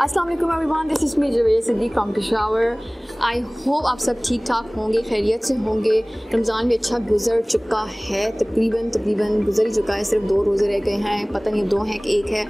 अस्सलाम वालेकुम this is me Javed Siddiq from Peshawar I hope आप सब ठीक ठाक होंगे खैरियत से होंगे। रमज़ान भी अच्छा गुजर चुका है तकरीबन तकरीबन गुजर ही चुका है सिर्फ़ दो रोज़े रह गए हैं पता नहीं दो हैं कि एक है।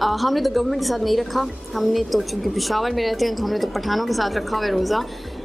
आ, हमने तो गवर्नमेंट के साथ नहीं रखा हमने तो चूँकि पिशावर में रहते हैं तो हमने तो पठानों के साथ रखा हुआ है रोज़ा।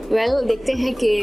वेल well, देखते हैं कि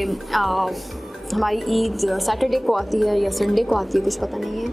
हमारी ईद सैटरडे को आती है या संडे को आती है कुछ पता नहीं है।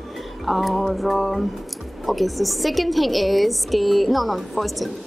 और okay so second thing is के no no first thing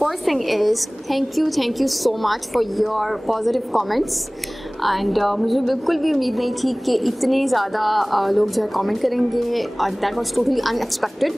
first thing is thank you thank you so much for your positive comments. And uh, मुझे बिल्कुल भी उम्मीद नहीं थी कि इतने ज़्यादा uh, लोग जो है कमेंट करेंगे। That was totally unexpected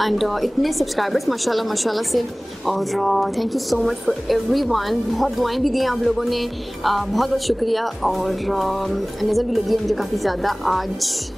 and इतने सब्सक्राइबर्स माशाल्लाह माशाल्लाह से। और thank you so much for everyone बहुत दुआएँ भी दी हैं आप लोगों ने। Uh, बहुत बहुत शुक्रिया। और uh, नज़र भी लगी है मुझे काफ़ी ज़्यादा आज।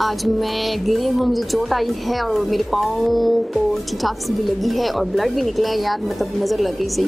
आज मैं गिरी हूँ मुझे चोट आई है और मेरे पाँव को ठीक ठाक से भी लगी है और ब्लड भी निकला है यार मतलब नज़र लग सही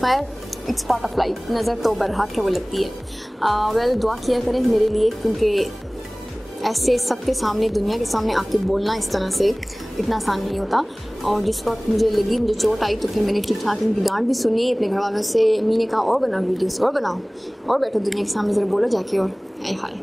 खैर इट्स पार्ट ऑफ़ लाइफ नज़र तो बरहक है वो लगती है। वेल well, दुआ किया करें मेरे लिए क्योंकि ऐसे सबके सामने दुनिया के सामने आके बोलना इस तरह से इतना आसान नहीं होता। और जिस वक्त मुझे लगी मुझे चोट आई तो फिर मैंने ठीक ठाक उनकी डांट भी सुनी अपने घर वालों से मीने कहा और बनाओ वीडियोस और बनाओ और बैठो दुनिया के सामने ज़रा बोलो जाके और आए हाय।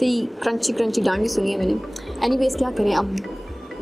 सही क्रंची क्रंची भी सुनी है मैंने। एनी क्या करें, अब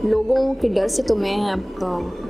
लोगों के डर से तो मैं अब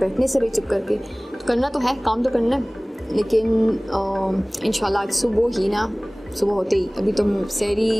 बैठने से रही चुप करके। तो करना तो है, काम तो करना है, लेकिन इन आज सुबह ही ना, सुबह होते ही। अभी तो सैरी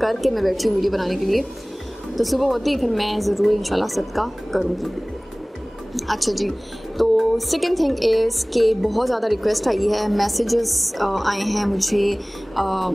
करके मैं बैठी हूँ वीडियो बनाने के लिए। तो सुबह होती ही फिर मैं ज़रूर इन सदका करूँगी। अच्छा जी तो सेकेंड थिंग इज़ कि बहुत ज़्यादा रिक्वेस्ट आई है मैसेजेस आए हैं मुझे।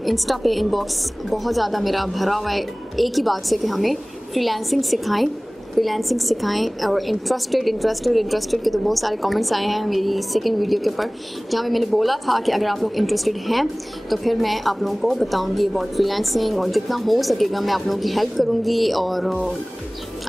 इंस्टा पे इनबॉक्स बहुत ज़्यादा मेरा भरा हुआ है। एक ही बात से कि हमें फ्रीलांसिंग सिखाएँ फ्रीलांसिंग सिखाएँ और इंटरेस्टेड इंटरेस्टेड इंटरेस्टेड के तो बहुत सारे कमेंट्स आए हैं मेरी सेकंड वीडियो के ऊपर। जहाँ पे मैंने बोला था कि अगर आप लोग इंटरेस्टेड हैं तो फिर मैं आप लोगों को बताऊँगी अबाउट फ्रीलांसिंग और जितना हो सकेगा मैं आप लोगों की हेल्प करूँगी और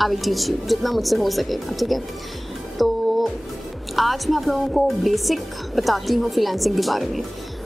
आई विल टीच यू जितना मुझसे हो सकेगा, ठीक है? आज मैं आप लोगों को बेसिक बताती हूँ फ्रीलांसिंग के बारे में।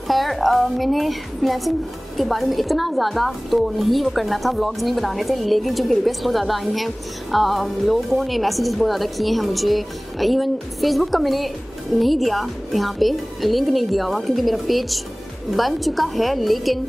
खैर मैंने फ्रीलांसिंग के बारे में इतना ज़्यादा तो नहीं वो करना था व्लॉग्स नहीं बनाने थे, लेकिन चूँकि रिक्वेस्ट बहुत ज़्यादा आई हैं लोगों ने मैसेजेस बहुत ज़्यादा किए हैं मुझे इवन फेसबुक का मैंने नहीं दिया यहाँ पे लिंक नहीं दिया हुआ, क्योंकि मेरा पेज बन चुका है, लेकिन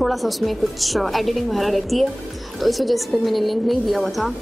थोड़ा सा उसमें कुछ एडिटिंग वगैरह रहती है तो इस वजह से फिर मैंने लिंक नहीं दिया हुआ था।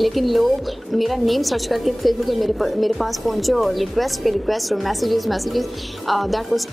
लेकिन लोग मेरा नेम सर्च करके फेसबुक पे मेरे मेरे पास पहुँचे और रिक्वेस्ट पे रिक्वेस्ट और messages messages that was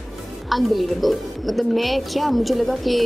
unbelievable मतलब मैं क्या मुझे लगा कि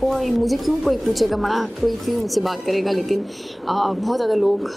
कोई मुझे क्यों कोई पूछेगा? मना कोई क्यों मुझसे बात करेगा? लेकिन आ, बहुत ज़्यादा लोग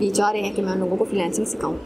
ये चाह रहे हैं कि मैं उन लोगों को फ्रीलांसिंग सिखाऊँ।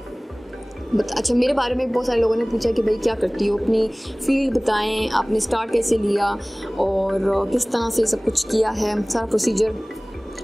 बट अच्छा मेरे बारे में बहुत सारे लोगों ने पूछा कि भाई क्या करती हो? अपनी फ़ील्ड बताएँ आपने स्टार्ट कैसे लिया? और किस तरह से सब कुछ किया है? सारा प्रोसीजर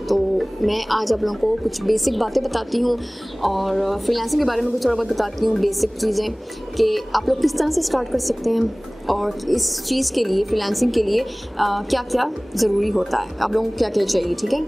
तो मैं आज आप लोगों को कुछ बेसिक बातें बताती हूँ और फ्रीलांसिंग के बारे में कुछ थोड़ा बहुत बताती हूँ बेसिक चीज़ें कि आप लोग किस तरह से स्टार्ट कर सकते हैं और इस चीज़ के लिए फ्रीलांसिंग के लिए आ, क्या क्या ज़रूरी होता है। आप लोगों को क्या क्या चाहिए ठीक है?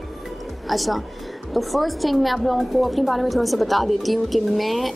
अच्छा तो फ़र्स्ट थिंग मैं आप लोगों को अपने बारे में थोड़ा सा बता देती हूँ कि मैं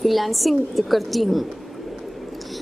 फ्रीलांसिंग जो करती हूँ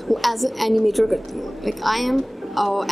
वो एज ए एनिमेटर करती हूँ। लाइक आई एम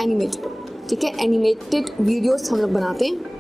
एनिमेटर ठीक है? एनिमेटेड वीडियोस हम लोग बनाते हैं।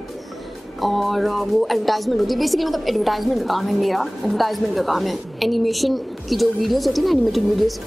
और वो एडवर्टाइजमेंट होती है। बेसिकली मतलब एडवर्टाइजमेंट का काम है मेरा। एडवर्टाइजमेंट का काम है। एनिमेशन की जो वीडियोस होती है ना एनिमेटेड वीडियोस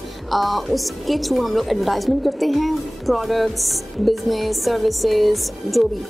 उसके थ्रू हम लोग एडवर्टाइजमेंट करते हैं। प्रोडक्ट्स बिज़नेस सर्विसेज़ जो भी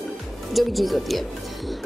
जो भी चीज़ होती है।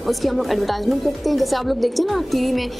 उसकी हम लोग एडवर्टाइजमेंट करते हैं। जैसे आप लोग देखते हैं ना टीवी में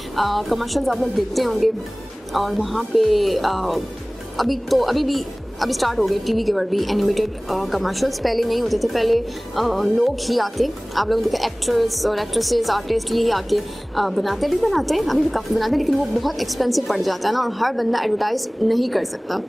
कमर्शल्स आप लोग देखते होंगे। और वहाँ पे आ, अभी तो अभी भी अभी स्टार्ट हो गए टीवी के ऊपर भी एनिमेटेड कमर्शियल्स पहले नहीं होते थे पहले uh, लोग ही आते। आप लोगों देखा एक्ट्रेस और एक्ट्रेसेस आर्टिस्ट ये ही आके uh, बनाते भी बनाते हैं अभी भी काफ़ी बनाते हैं लेकिन वो बहुत एक्सपेंसिव पड़ जाता है ना और हर बंदा एडवर्टाइज नहीं कर सकता।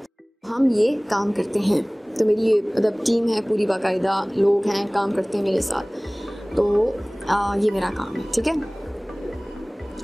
हम ये काम करते हैं। तो मेरी ये मतलब टीम है पूरी बाकायदा लोग हैं काम करते हैं मेरे साथ। तो आ, uh, ये मेरा काम है ठीक है?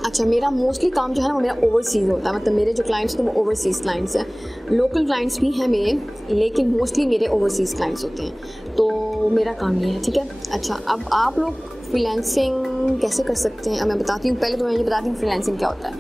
अच्छा मेरा मोस्टली काम जो है ना वो मेरा ओवरसीज़ होता है। मतलब मेरे जो क्लाइंट्स हैं वो ओवरसीज़ क्लाइंट्स हैं। लोकल क्लाइंट्स भी हैं मेरे, लेकिन मोस्टली मेरे ओवरसीज़ क्लाइंट्स होते हैं। तो मेरा काम ये है, ठीक है? अच्छा अब आप लोग फ्रीलांसिंग कैसे कर सकते हैं? अब मैं बताती हूँ, पहले तो मैं ये बताती हूँ फ्रीलांसिंग क्या होता है।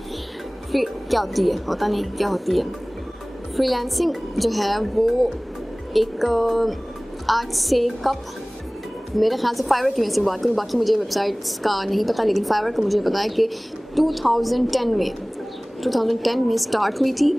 क्या होती है? होता नहीं, क्या होती है? फ्रीलांसिंग जो है, वो एक आज से कब? मेरे ख्याल से फाइवर की वजह से बात करूँ, बाकी मुझे वेबसाइट्स का नहीं पता, लेकिन फाइवर का मुझे पता है कि 2010 में 2010 में स्टार्ट हुई थी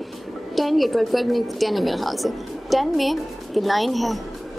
टेन या ट्वेल्व ट्वेल्व नहीं टेन है मेरे ख्याल से। टेन में कि नाइन है,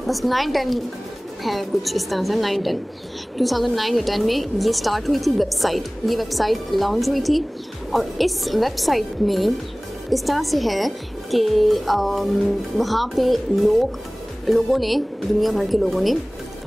बस नाइन टेन है कुछ इस तरह से nine ten two thousand nine या टेन में ये स्टार्ट हुई थी वेबसाइट ये वेबसाइट लॉन्च हुई थी और इस वेबसाइट में इस तरह से है कि वहाँ पे लोग, लोगों ने, दुनिया भर के लोगों ने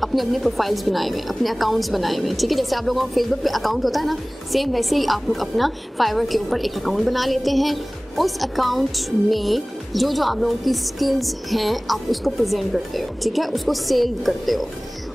अपने अपने प्रोफाइल्स बनाए हुए अपने अकाउंट्स बनाए हुए ठीक है? जैसे आप लोगों का फेसबुक पे अकाउंट होता है ना सेम वैसे ही आप लोग अपना फाइवर के ऊपर एक अकाउंट बना लेते हैं। उस अकाउंट में जो जो आप लोगों की स्किल्स हैं आप उसको प्रेजेंट करते हो ठीक है? उसको सेल करते हो।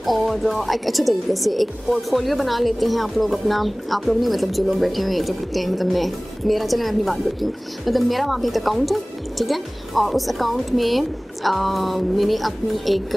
और एक अच्छे तरीके से एक पोर्टफोलियो बना लेते हैं आप लोग अपना। आप लोग नहीं मतलब जो लोग बैठे हुए हैं जो करते हैं मतलब मैं मेरा चलो मैं अपनी बात करती हूँ। मतलब मेरा वहाँ पे एक अकाउंट है ठीक है? और उस अकाउंट में आ, मैंने अपनी एक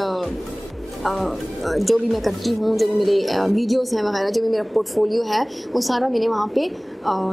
जो भी मैं करती हूँ, जो भी मेरे वीडियोस हैं वगैरह, जो भी मेरा पोर्टफोलियो है, वो सारा मैंने वहाँ पे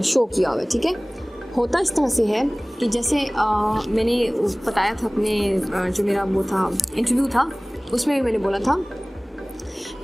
शो किया हुआ है, ठीक है? होता इस तरह से है कि जैसे मैंने बताया था अपने जो मेरा वो था इंटरव्यू था, उसमें भी मैंने बोला था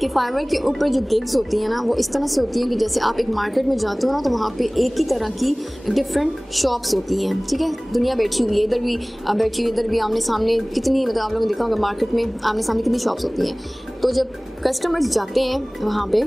कि फाइवर के ऊपर जो गिग्स होती हैं ना, वो इस तरह से होती हैं कि जैसे आप एक मार्केट में जाते हो ना तो वहाँ पे एक ही तरह की डिफरेंट शॉप्स होती हैं, ठीक है? दुनिया बैठी हुई है, इधर भी बैठी हुई, इधर भी आमने सामने कितनी मतलब आप लोगों ने देखा होगा, मार्केट में आमने सामने कितनी शॉप्स होती हैं। तो जब कस्टमर्स जाते हैं वहाँ पे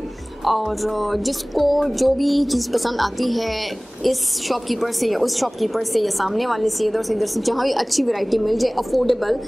और जिसको जो भी चीज़ पसंद आती है इस शॉपकीपर से या उस शॉपकीपर से या सामने वाले से, इधर से इधर से, जहाँ भी अच्छी वैरायटी मिल जाए अफोर्डेबल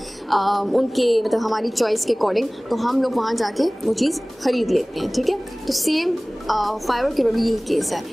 उनके मतलब हमारी चॉइस के अकॉर्डिंग तो हम लोग वहाँ जाके वो चीज़ ख़रीद लेते हैं, ठीक है? तो सेम फाइवर के भी यही केस है।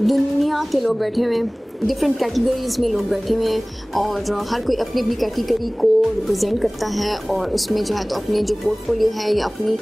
दुनिया के लोग बैठे हुए हैं। डिफरेंट कैटेगरीज़ में लोग बैठे हुए हैं और हर कोई अपनी अपनी कैटेगरी को रिप्रेजेंट करता है और उसमें जो है तो अपने जो पोर्टफोलियो है या अपनी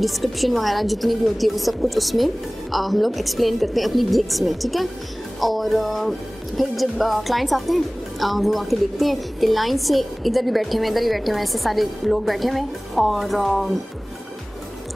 डिस्क्रिप्शन वगैरह जितनी भी होती है वो सब कुछ उसमें आ, हम लोग एक्सप्लेन करते हैं अपनी गिग्स में ठीक है? और फिर जब क्लाइंट्स आते हैं आ, वो आके देखते हैं कि लाइन से इधर भी बैठे हुए इधर भी बैठे हुए ऐसे सारे लोग बैठे हुए हैं और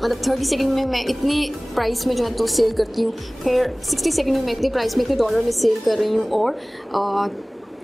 मतलब थर्टी सेकेंड में मैं इतनी प्राइस में जो है तो सेल करती हूँ। फिर सिक्सटी सेकेंड में मैं इतनी प्राइस में इतने डॉलर में सेल कर रही हूँ और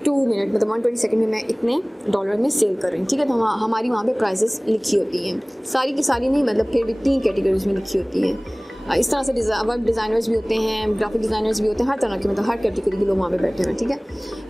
टू मिनट मतलब वन ट्वेंटी सेकेंड में मैं इतने डॉलर में सेल कर रही हूँ। ठीक है तो हम, हमारी वहाँ पे प्राइसेस लिखी होती हैं। सारी की सारी नहीं मतलब फिर भी तीन कैटेगरीज में लिखी होती हैं। इस तरह से वेब डिज़ाइनर्स भी होते हैं ग्राफिक डिज़ाइनर्स भी होते हैं, हर तरह के मतलब हर कैटेगरी के लोग वहाँ पे बैठे हैं, ठीक है?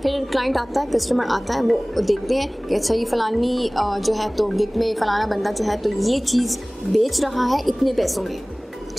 फिर क्लाइंट आता है कस्टमर आता है, वो देखते हैं कि अच्छा ये फ़लानी जो है तो गिग में फ़लाना बंदा जो है तो ये चीज़ बेच रहा है इतने पैसों में,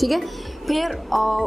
ठीक है? फिर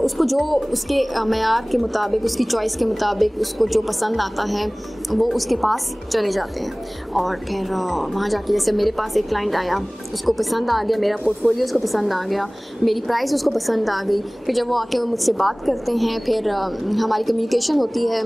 उसको जो उसके मैार के मुताबिक, उसकी चॉइस के मुताबिक उसको जो पसंद आता है, वो उसके पास चले जाते हैं। और फिर वहाँ जाके जैसे मेरे पास एक क्लाइंट आया, उसको पसंद आ गया, मेरा पोर्टफोलियो उसको पसंद आ गया, मेरी प्राइस उसको पसंद आ गई। फिर जब वो आके वो मुझसे बात करते हैं, फिर हमारी कम्युनिकेशन होती है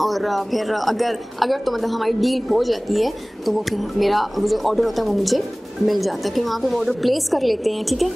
और फिर अगर अगर तो मतलब हमारी डील हो जाती है तो वो फिर मेरा, वो जो ऑर्डर होता है वो मुझे मिल जाता है। फिर वहाँ पे वो ऑर्डर प्लेस कर लेते हैं, ठीक है?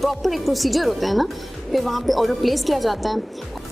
प्रॉपर एक प्रोसीजर होता है ना? फिर वहाँ पे ऑर्डर प्लेस किया जाता है।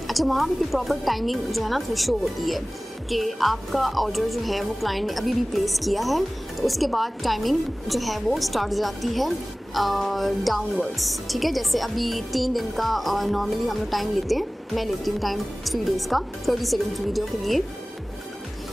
अच्छा वहाँ पे प्रॉपर टाइमिंग जो है ना, फिर शो होती है कि आपका ऑर्डर जो है, वो क्लाइंट ने अभी भी प्लेस किया है तो उसके बाद टाइमिंग जो है वो स्टार्ट हो जाती है। डाउनवर्ड्स ठीक है? जैसे अभी तीन दिन का नॉर्मली हम लोग टाइम लेते हैं। मैं लेती हूँ टाइम थ्री डेज़ का थर्टी सेकेंड की वीडियो के लिए।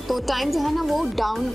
तो टाइम जो है ना, वो डाउन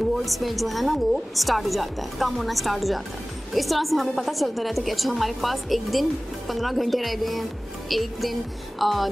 वर्ड्स में जो है ना, वो स्टार्ट हो जाता है। कम होना स्टार्ट हो जाता है। इस तरह से हमें पता चलता रहता है कि अच्छा हमारे पास एक दिन पंद्रह घंटे रह गए हैं, एक दिन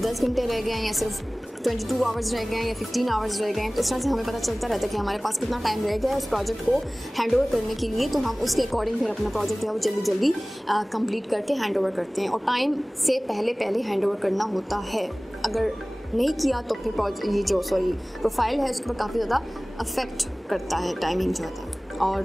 दस घंटे रह गए हैं या सिर्फ़ ट्वेंटी टू आवर्स रह गए हैं या फिफ्टीन आवर्स रह गए हैं तो इस तरह से हमें पता चलता रहता है कि हमारे पास कितना टाइम रह गया है उस प्रोजेक्ट को हैंड ओवर करने के लिए तो हम उसके अकॉर्डिंग फिर अपना प्रोजेक्ट जो है वो जल्दी जल्दी कंप्लीट करके हैंड ओवर करते हैं। और टाइम से पहले पहले हैंड ओवर करना होता है। अगर नहीं किया तो फिर ये जो सॉरी प्रोफ़ाइल है उसके ऊपर काफ़ी ज़्यादा अफेक्ट करता है टाइमिंग जो होता है। और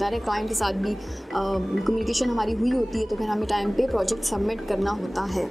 डायरेक्ट क्लाइंट के साथ भी कम्युनिकेशन हमारी हुई होती है तो फिर हमें टाइम पे प्रोजेक्ट सबमिट करना होता है।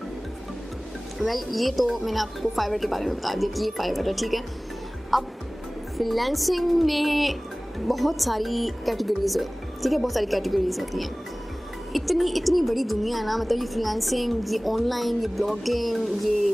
वेल ये तो मैंने आपको फाइवर के बारे में बता दिया कि ये फाइवर है, ठीक है? अब फ्रीलांसिंग में बहुत सारी कैटेगरीज है, ठीक है? बहुत सारी कैटेगरीज होती हैं। इतनी इतनी बड़ी दुनिया है ना मतलब ये फ्रीलांसिंग ये ऑनलाइन ये ब्लॉगिंग ये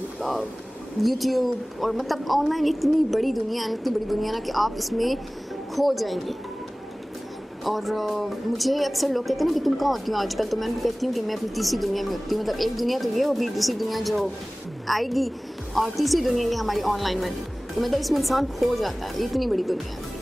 यूट्यूब और मतलब ऑनलाइन इतनी बड़ी दुनिया है, इतनी बड़ी दुनिया ना कि आप इसमें खो जाएँगे। और मुझे अक्सर लोग कहते हैं ना कि तुम कहाँ होती हो आजकल? तो मैं उनको कहती हूँ कि मैं अपनी तीसरी दुनिया में होती हूँ। मतलब एक दुनिया तो ये होगी, दूसरी दुनिया जो आएगी और तीसरी दुनिया ये हमारी ऑनलाइन वाली तो मतलब इसमें इंसान खो जाता है, इतनी बड़ी दुनिया है।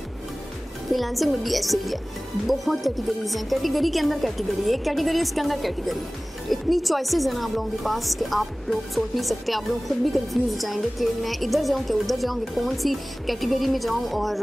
फ्रीलांसिंग में भी ऐसे ही है। बहुत कैटेगरीज हैं। कैटेगरी के अंदर कैटेगरी एक कैटेगरी उसके अंदर कैटेगरी इतनी चॉइसेस हैं ना आप लोगों के पास कि आप लोग सोच नहीं सकते, आप लोग खुद भी कंफ्यूज हो जाएँगे कि मैं इधर जाऊँ कि उधर जाऊँ, कि कौन सी कैटेगरी में जाऊँ और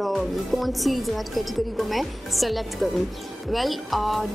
कौन सी जो है कैटेगरी को मैं सेलेक्ट करूँ। Well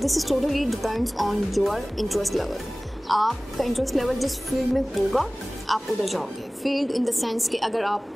this is totally depends on your interest level आपका इंटरेस्ट लेवल जिस फ़ील्ड में होगा, आप उधर जाओगे। फ़ील्ड इन द सेंस कि अगर आप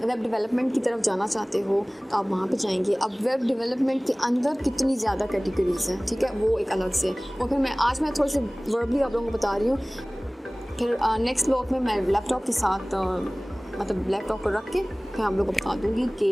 वेब डेवलपमेंट की तरफ़ जाना चाहते हो तो आप वहाँ पे जाएँगे। अब वेब डेवलपमेंट के अंदर कितनी ज़्यादा कैटेगरीज हैं, ठीक है? वो एक अलग से। और फिर मैं, आज मैं थोड़ी सी वर्बली आप लोगों को बता रही हूँ। फिर नेक्स्ट ब्लॉग में मैं लैपटॉप के साथ मतलब लैपटॉप को रख के फिर आप लोगों को बता दूँगी कि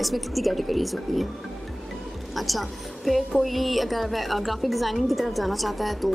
इसमें कितनी कैटेगरीज होती हैं। अच्छा फिर कोई अगर ग्राफिक डिज़ाइनिंग की तरफ़ जाना चाहता है तो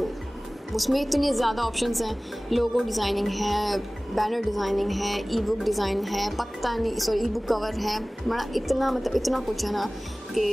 उसमें इतने ज़्यादा ऑप्शंस हैं। लोगो डिज़ाइनिंग है बैनर डिज़ाइनिंग है ई बुक डिज़ाइन है पत्ता नहीं सॉरी ई बुक कवर है। बड़ा इतना मतलब इतना कुछ है ना कि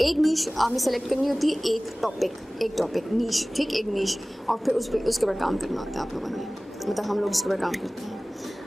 एक नीश आपने सेलेक्ट करनी होती है एक टॉपिक एक टॉपिक नीश ठीक, एक नीश और फिर उस पर उसके ऊपर काम करना होता है आप लोगों ने। मतलब हम लोग उसके ऊपर काम करते हैं।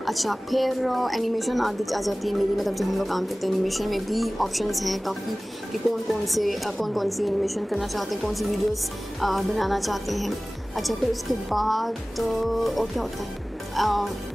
अच्छा फिर एनिमेशन आगे आ जाती है मेरी मतलब जो हम लोग काम करते हैं एनिमेशन में भी ऑप्शंस हैं काफ़ी कि कौन कौन से कौन कौन सी एनिमेशन करना चाहते हैं कौन सी वीडियोस बनाना चाहते हैं। अच्छा फिर उसके बाद और क्या होता है?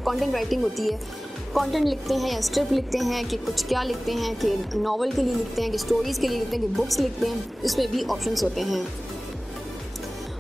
कंटेंट राइटिंग होती है। कंटेंट लिखते हैं या स्क्रिप्ट लिखते हैं कि कुछ क्या लिखते हैं, कि नावल के लिए लिखते हैं, कि स्टोरीज़ के लिए लिखते हैं, कि बुक्स लिखते हैं, उसमें भी ऑप्शंस होते हैं।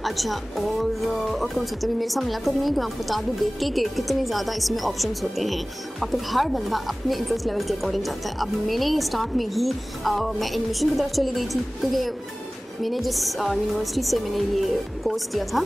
अच्छा और और कौन सा? अभी मेरे सामने लैपटॉप नहीं कि आपको बता दूँ देख के कि कितने ज़्यादा इसमें ऑप्शंस होते हैं। और फिर हर बंदा अपने इंटरेस्ट लेवल के अकॉर्डिंग जाता है। अब मैंने स्टार्ट में ही आ, मैं एनिमेशन की तरफ़ चली गई थी क्योंकि मैंने जिस यूनिवर्सिटी से मैंने ये कोर्स किया था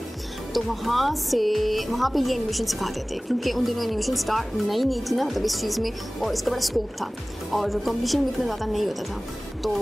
तो वहाँ से वहाँ पे ये एनिमेशन सिखाते थे। क्योंकि उन दिनों एनिमेशन स्टार्ट नई नहीं थी ना तब इस चीज़ में और इसका बड़ा स्कोप था। और कंपटीशन भी इतना ज़्यादा नहीं होता था। तो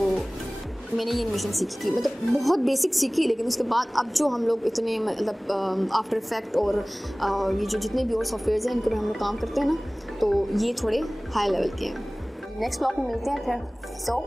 मैंने ये एनिमेशन सीखी थी। मतलब बहुत बेसिक सीखी, लेकिन उसके बाद अब जो हम लोग इतने मतलब आफ्टर इफ़ेक्ट और ये जो जितने भी और सॉफ्टवेयर हैं, इनके पर हम लोग काम करते हैं ना तो ये थोड़े हाई लेवल के हैं। नेक्स्ट ब्लॉक में मिलते हैं फिर। So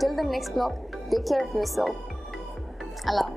till the next block take care of your this.